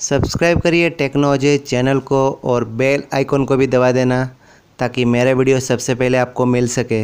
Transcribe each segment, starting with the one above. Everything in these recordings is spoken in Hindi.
सब्सक्राइब करिए टेक्नोलॉजी चैनल को और बेल आइकन को भी दबा देना ताकि मेरा वीडियो सबसे पहले आपको मिल सके।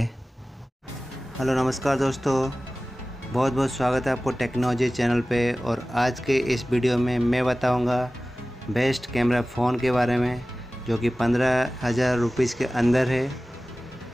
हेलो, नमस्कार दोस्तों। बहुत बहुत स्वागत है आपको टेक्नोलॉजी चैनल पे और आज के इस वीडियो में मैं बताऊँगा बेस्ट कैमरा फ़ोन के बारे में, जो कि पंद्रह हज़ार रुपीज़ के अंदर है।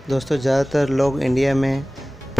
दोस्तों, ज़्यादातर लोग इंडिया में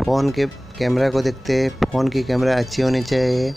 फ़ोन के कैमरा को देखते हैं। फ़ोन की कैमरा अच्छी होनी चाहिए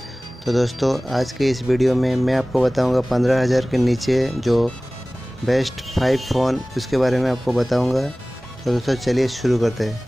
तो दोस्तों, आज के इस वीडियो में मैं आपको बताऊँगा पंद्रह हज़ार के नीचे जो बेस्ट फाइव फ़ोन, उसके बारे में आपको बताऊँगा। तो दोस्तों, चलिए शुरू करते हैं।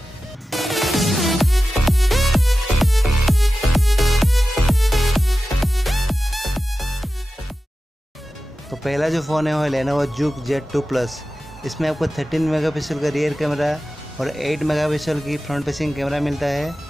तो पहला जो फ़ोन है, वो लेना वो जूक जेड टू प्लस इसमें आपको 13 मेगापिक्सल का रियर कैमरा और 8 मेगापिक्सल की फ्रंट फेसिंग कैमरा मिलता है।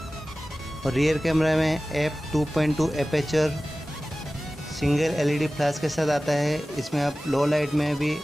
और रियर कैमरा में F 2.2 point aperture single LED flash के साथ आता है। इसमें आप लो लाइट में भी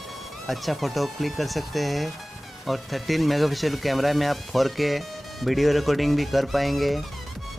अच्छा फ़ोटो क्लिक कर सकते हैं और 13 मेगापिक्सल कैमरा में आप 4K वीडियो रिकॉर्डिंग भी कर पाएँगे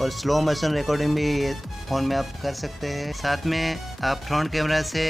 और स्लो मोशन रिकॉर्डिंग भी ये फ़ोन में आप कर सकते हैं। साथ में आप फ्रंट कैमरा से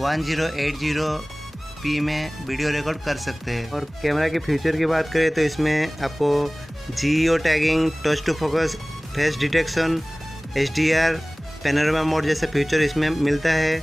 1080 पी में वीडियो रिकॉर्ड कर सकते हैं। और कैमरा के फ्यूचर की बात करें तो इसमें आपको geo tagging touch to focus face detection H D R panorama mode जैसे फीचर इसमें मिलता है।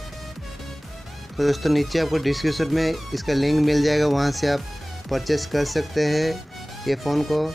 तो दोस्तों, नीचे आपको डिस्क्रिप्शन में इसका लिंक मिल जाएगा, वहाँ से आप परचेस कर सकते हैं ये फ़ोन को।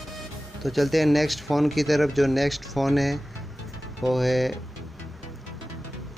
तो चलते हैं नेक्स्ट फ़ोन की तरफ़, जो नेक्स्ट फ़ोन है, वो है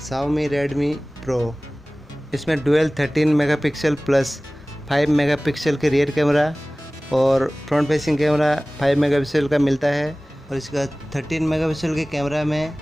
साउमी रेडमी प्रो इसमें डुअल 13 मेगापिक्सल प्लस 5 मेगापिक्सल के रियर कैमरा और फ्रंट फेसिंग कैमरा 5 मेगापिक्सल का मिलता है और इसका 13 मेगापिक्सल के कैमरा में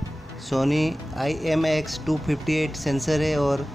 Sony I M X two sensor है और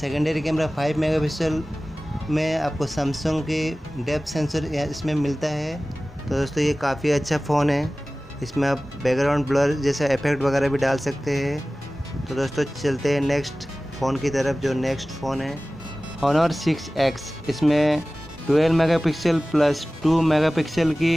सेकेंडरी कैमरा 5 मेगापिक्सल में आपको सैमसंग की डेप्थ सेंसर इसमें मिलता है। तो दोस्तों, ये काफ़ी अच्छा फ़ोन है। इसमें आप बैकग्राउंड ब्लर जैसा इफ़ेक्ट वगैरह भी डाल सकते हैं। तो दोस्तों, चलते हैं नेक्स्ट फ़ोन की तरफ़, जो नेक्स्ट फ़ोन है। ऑनर सिक्स एक्स इसमें twelve megapixel plus two megapixel की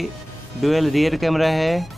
डुअल रियर कैमरा है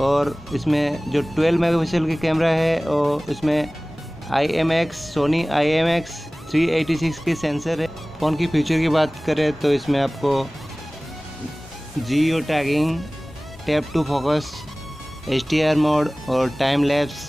और इसमें जो 12 मेगापिक्सल की कैमरा है और इसमें I M X Sony I M X three eighty six की सेंसर है। फ़ोन की फीचर की बात करें तो इसमें आपको geo tagging tap to focus H T R mode और time lapse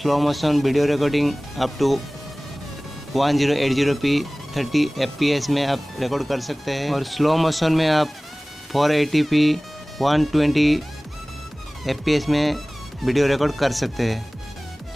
slow motion video recording up to one zero eight zero P thirty F में आप रिकॉर्ड कर सकते हैं। और स्लो मोशन में आप four eighty P one twenty F में वीडियो रिकॉर्ड कर सकते हैं।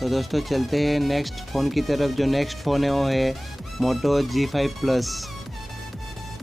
तो दोस्तों, चलते हैं नेक्स्ट फ़ोन की तरफ़। जो नेक्स्ट फ़ोन है, वो है मोटो जी फाइव प्लस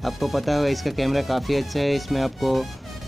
आपको पता होगा, इसका कैमरा काफ़ी अच्छा है। इसमें आपको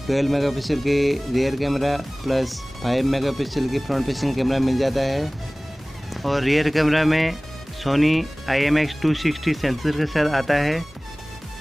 12 मेगापिक्सल की रियर कैमरा प्लस 5 मेगापिक्सल की फ्रंट फेसिंग कैमरा मिल जाता है। और रियर कैमरा में Sony I M X two sixty sensor के साथ आता है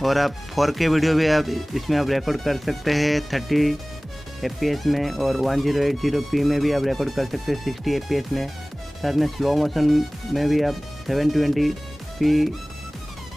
और आप 4K वीडियो भी आप इसमें आप रिकॉर्ड कर सकते हैं 30 एफ़ में और 1080p में भी आप रिकॉर्ड कर सकते हैं 60 एफ़ में। साथ में स्लो मोशन में भी आप 720p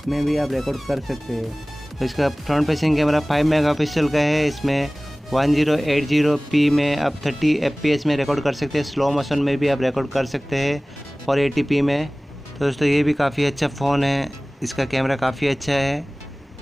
में भी आप रिकॉर्ड कर सकते हैं। तो इसका फ्रंट फेसिंग कैमरा 5 मेगापिक्सल का है। इसमें 1080p में आप 30 एफ़ में रिकॉर्ड कर सकते हैं। स्लो मोशन में भी आप रिकॉर्ड कर सकते हैं। 480p में। तो दोस्तों, ये भी काफ़ी अच्छा फ़ोन है। इसका कैमरा काफ़ी अच्छा है।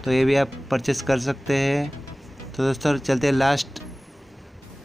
तो ये भी आप परचेस कर सकते हैं। तो दोस्तों, चलते हैं लास्ट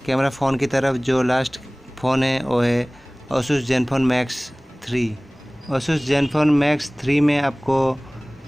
कैमरा फ़ोन की तरफ़, जो लास्ट फ़ोन है, वो है Asus Zenfone Max three Asus Zenfone Max three में आपको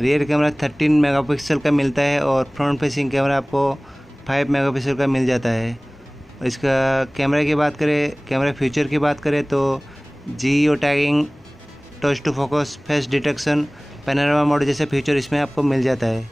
रियर कैमरा 13 मेगापिक्सल का मिलता है और फ्रंट फेसिंग कैमरा आपको 5 मेगापिक्सल का मिल जाता है। इसका कैमरा की बात करें कैमरा फीचर की बात करें तो geo tagging touch to focus face detection panorama mode जैसे फीचर इसमें आपको मिल जाता है।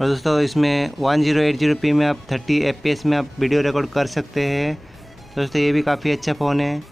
और दोस्तों, इसमें 1080p में आप 30 एफ़ पी एस में आप वीडियो रिकॉर्ड कर सकते हैं। दोस्तों, ये भी काफ़ी अच्छा फ़ोन है।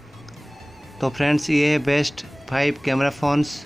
तो फ्रेंड्स ये है बेस्ट फाइव कैमरा फ़ोन्स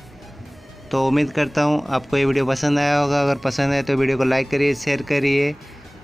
तो उम्मीद करता हूँ आपको ये वीडियो पसंद आया होगा। अगर पसंद आए तो वीडियो को लाइक करिए शेयर करिए।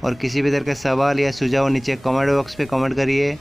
और किसी भी तरह का सवाल या सुझाव नीचे कमेंट बॉक्स पे कमेंट करिए।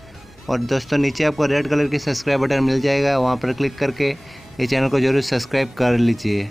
और दोस्तों, नीचे आपको रेड कलर की सब्सक्राइब बटन मिल जाएगा। वहाँ पर क्लिक करके ये चैनल को ज़रूर सब्सक्राइब कर लीजिए।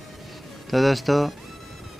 तो दोस्तों,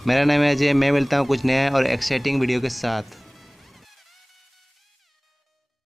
मेरा नाम है अजय, मैं मिलता हूँ कुछ नया और एक्साइटिंग वीडियो के साथ।